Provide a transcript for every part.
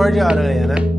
acorde aranha, né?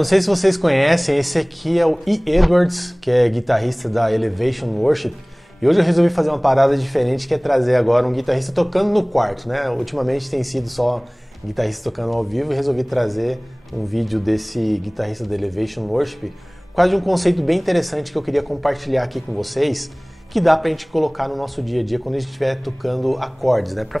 Não sei se vocês conhecem, esse aqui é o E. Edwards, que é guitarrista da Elevation Worship. E hoje eu resolvi fazer uma parada diferente, que é trazer agora um guitarrista tocando no quarto, né? Ultimamente tem sido só guitarrista tocando ao vivo e resolvi trazer um vídeo desse guitarrista da Elevation Worship, quase um conceito bem interessante que eu queria compartilhar aqui com vocês, que dá pra gente colocar no nosso dia a dia quando a gente estiver tocando acordes, né? Para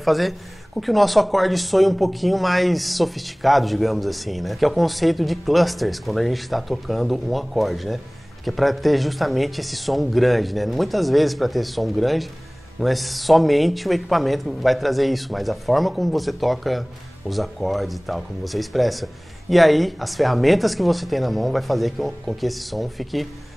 fazer com que o nosso acorde soe um pouquinho mais sofisticado, digamos assim, né? Que é o conceito de clusters quando a gente está tocando um acorde, né? Que é para ter justamente esse som grande, né? Muitas vezes para ter som grande não é somente o equipamento que vai trazer isso, mas a forma como você toca os acordes e tal, como você expressa. E aí as ferramentas que você tem na mão vai fazer com que esse som fique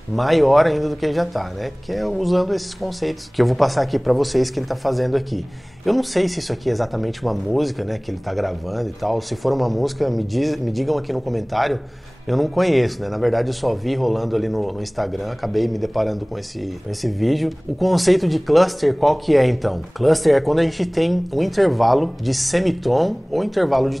maior ainda do que já está, né? Que é usando esses conceitos que eu vou passar aqui para vocês que ele está fazendo aqui. Eu não sei se isso aqui é exatamente uma música, né? Que ele está gravando e tal. Se for uma música, me, diz, me digam aqui no comentário. Eu não conheço, né? Na verdade, eu só vi rolando ali no, no, Instagram, acabei me deparando com esse, com esse vídeo. O conceito de cluster, qual que é então? Cluster é quando a gente tem um intervalo de semitom ou intervalo de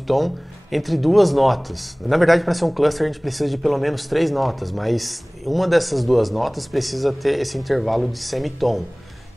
tom entre duas notas. Na verdade, para ser um cluster, a gente precisa de pelo menos três notas, mas uma dessas duas notas precisa ter esse intervalo de semitom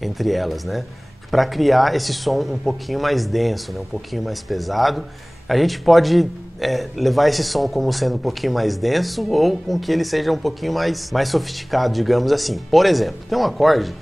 entre elas, né? Para criar esse som um pouquinho mais denso, né? um pouquinho mais pesado. A gente pode é, levar esse som como sendo um pouquinho mais denso ou com que ele seja um pouquinho mais, mais sofisticado, digamos assim. Por exemplo, tem um acorde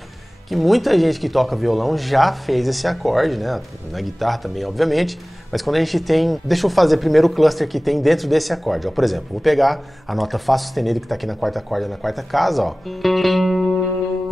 que muita gente que toca violão já fez esse acorde, né? Na guitarra também, obviamente. Mas quando a gente tem. Deixa eu fazer primeiro o cluster que tem dentro desse acorde. Ó, por exemplo, vou pegar a nota Fá sustenido que está aqui na quarta corda, na quarta casa, ó.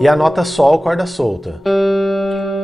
E a nota Sol, corda solta.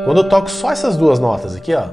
Quando eu toco só essas duas notas aqui, ó.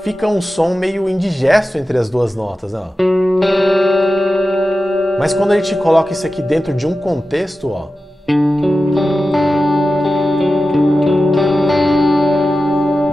Fica um som meio indigesto entre as duas notas, ó. Mas quando a gente coloca isso aqui dentro de um contexto, ó.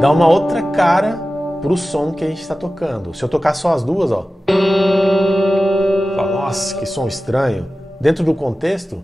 Dá uma outra cara pro som que a gente está tocando. Se eu tocar só as duas, ó. Nossa, que som estranho. Dentro do contexto,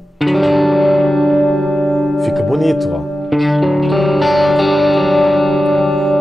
fica bonito, ó.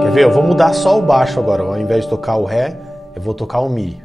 Quer ver? Eu vou mudar só o baixo agora. Ao invés de tocar o Ré, eu vou tocar o Mi.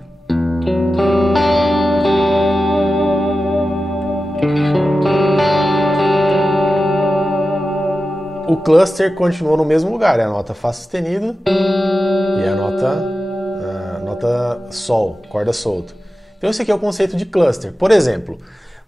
O cluster continuou no mesmo lugar, é a nota Fá sustenido e a nota, a nota Sol, corda solta. Então esse aqui é o conceito de cluster. Por exemplo,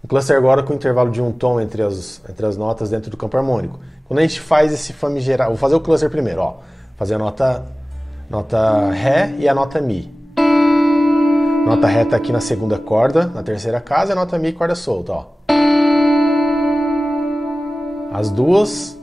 o cluster agora com intervalo de um tom entre as, entre as notas dentro do campo harmônico. Quando a gente faz esse famigerado, vou fazer o cluster primeiro, ó, fazer a nota, nota Ré e a nota Mi. Nota Ré está aqui na segunda corda, na terceira casa, e a nota Mi corda solta, ó. As duas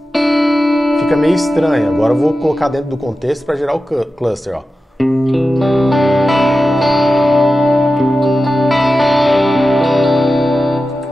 fica meio estranho. Agora eu vou colocar dentro do contexto para gerar o cluster, ó.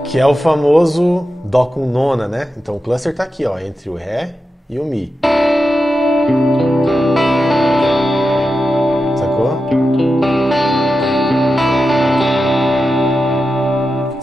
Que é o famoso Dó com nona, né? Então o cluster está aqui, ó, entre o Ré e o Mi.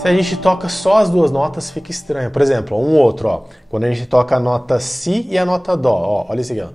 Se a gente toca só as duas notas, fica estranho. Por exemplo, um outro, ó. Quando a gente toca a nota Si e a nota Dó, ó. Olha isso aqui, ó.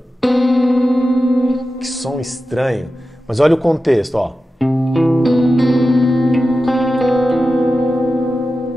Que som estranho. Mas olha o contexto, ó.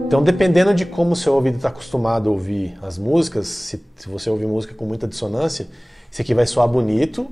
Então, dependendo de como seu ouvido está acostumado a ouvir as músicas, se, se você ouvir música com muita dissonância, isso aqui vai soar bonito.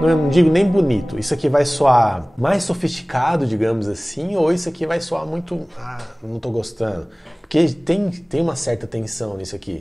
Não digo nem bonito, isso aqui vai soar mais sofisticado, digamos assim, ou isso aqui vai soar muito. Ah, não tô gostando. Porque tem, tem uma certa tensão nisso aqui.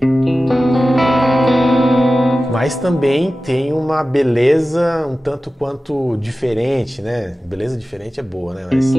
Mas também tem uma beleza um tanto quanto diferente, né? Beleza diferente é boa, né? Mas.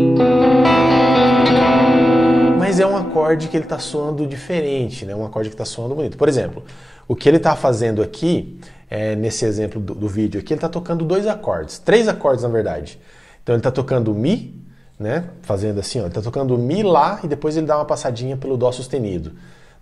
mas é um acorde que ele está soando diferente, né? um acorde que está soando bonito. Por exemplo, o que ele está fazendo aqui, é, nesse exemplo do, do, vídeo aqui, ele está tocando dois acordes, três acordes na verdade. Então ele está tocando Mi, né? fazendo assim, ó, ele está tocando Mi, Lá e depois ele dá uma passadinha pelo Dó sustenido,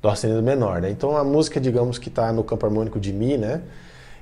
Dó sustenido menor. Né? Então a música, digamos que está no campo harmônico de Mi, né?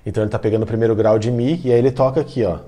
então ele está pegando o primeiro grau de Mi e aí ele toca aqui, ó.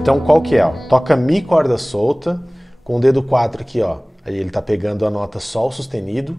Então qual que é? Ó? Toca Mi corda solta, com o dedo 4 aqui, ó. Aí ele tá pegando a nota Sol sustenido,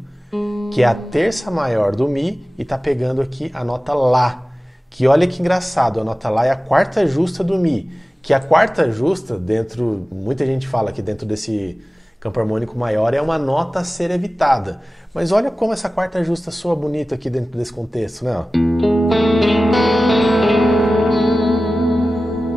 que é a terça maior do Mi, e tá pegando aqui a nota Lá. Que olha que engraçado, a nota Lá é a quarta justa do Mi. Que a quarta justa, dentro, muita gente fala que dentro desse campo harmônico maior é uma nota a ser evitada. Mas olha como essa quarta justa soa bonito aqui dentro desse contexto, né?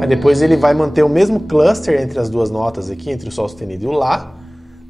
Aí depois ele vai manter o mesmo cluster entre as duas notas aqui, entre o Sol sustenido e o Lá,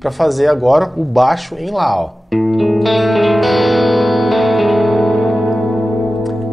para fazer agora o baixo em Lá. Ó.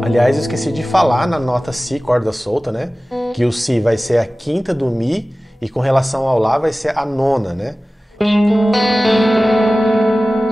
Aliás, eu esqueci de falar na nota Si, corda solta, né? Que o Si vai ser a quinta do Mi e com relação ao Lá vai ser a nona, né?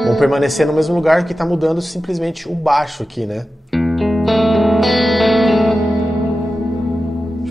Vão permanecer no mesmo lugar que está mudando simplesmente o baixo aqui, né?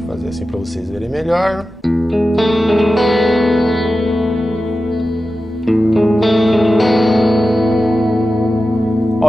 fazer assim para vocês verem melhor.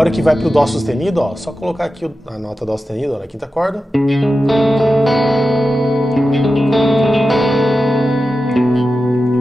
Hora que vai para o Dó sustenido, ó, só colocar aqui a nota Dó sustenido ó, na quinta corda.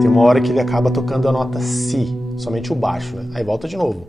Tem uma hora que ele acaba tocando a nota Si, somente o baixo, né? Aí volta de novo.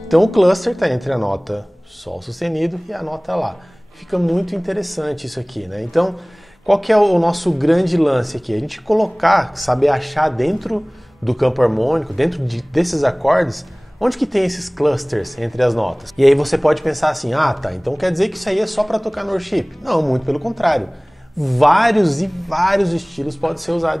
Então o cluster está entre a nota Sol sustenido e a nota lá. Fica muito interessante isso aqui, né? Então, qual que é o nosso grande lance aqui? A gente colocar, saber achar dentro do campo harmônico, dentro de, desses acordes, onde que tem esses clusters entre as notas. E aí você pode pensar assim, ah tá, então quer dizer que isso aí é só para tocar no worship? Não, muito pelo contrário. Vários e vários estilos pode ser usado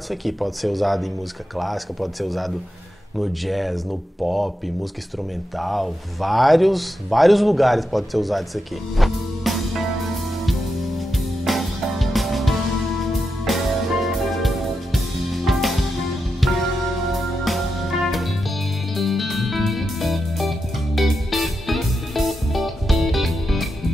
isso aqui. Pode ser usado em música clássica, pode ser usado no jazz, no pop, música instrumental, vários, vários lugares pode ser usado isso aqui.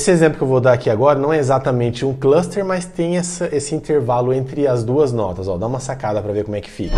Esse exemplo que eu vou dar aqui agora não é exatamente um cluster, mas tem essa, esse intervalo entre as duas notas. Ó, dá uma sacada para ver como é que fica.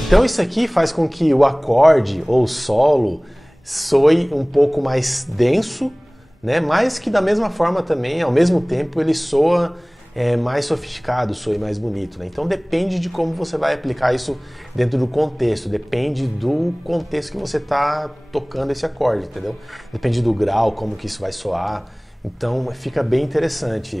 Então isso aqui faz com que o acorde ou solo soe um pouco mais denso, né? mas que da mesma forma também, ao mesmo tempo, ele soa é, mais sofisticado, soe mais bonito. Né? Então depende de como você vai aplicar isso dentro do contexto, depende do contexto que você está tocando esse acorde, entendeu? Depende do grau, como que isso vai soar. Então fica bem interessante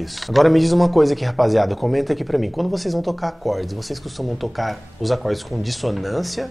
isso. Agora me diz uma coisa aqui, rapaziada, comenta aqui para mim. Quando vocês vão tocar acordes, vocês costumam tocar os acordes com dissonância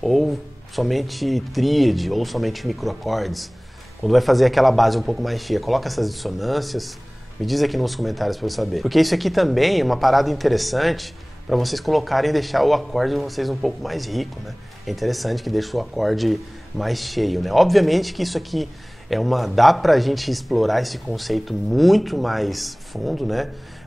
ou somente tríade ou somente microacordes? Quando vai fazer aquela base um pouco mais cheia, coloca essas dissonâncias, me diz aqui nos comentários para eu saber. Porque isso aqui também é uma parada interessante para vocês colocarem e deixar o acorde de vocês um pouco mais rico, né? É interessante que deixe o acorde mais cheio, né? Obviamente que isso aqui é uma dá para a gente explorar esse conceito muito mais fundo, né?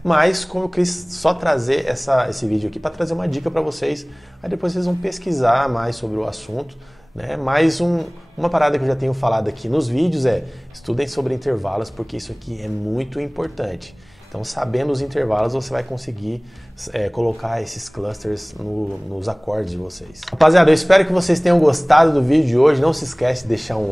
Mas como eu quis só trazer essa, esse vídeo aqui para trazer uma dica para vocês, aí depois vocês vão pesquisar mais sobre o assunto, né? Mais um, uma parada que eu já tenho falado aqui nos vídeos é estudem sobre intervalos, porque isso aqui é muito importante. Então, sabendo os intervalos, você vai conseguir é, colocar esses clusters no, nos acordes de vocês. Rapaziada, eu espero que vocês tenham gostado do vídeo de hoje. Não se esquece de deixar um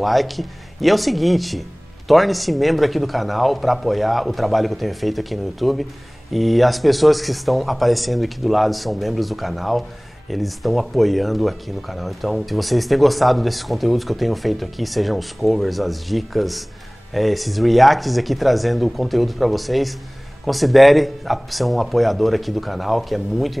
like. E é o seguinte, torne-se membro aqui do canal para apoiar o trabalho que eu tenho feito aqui no YouTube. E as pessoas que estão aparecendo aqui do lado são membros do canal eles estão apoiando aqui no canal. Então, se vocês têm gostado desses conteúdos que eu tenho feito aqui, sejam os covers, as dicas, é, esses reacts aqui trazendo conteúdo para vocês, considere ser um apoiador aqui do canal, que é muito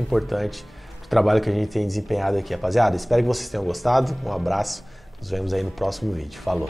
importante o trabalho que a gente tem desempenhado aqui, rapaziada. Espero que vocês tenham gostado. Um abraço. Nos vemos aí no próximo vídeo. Falou!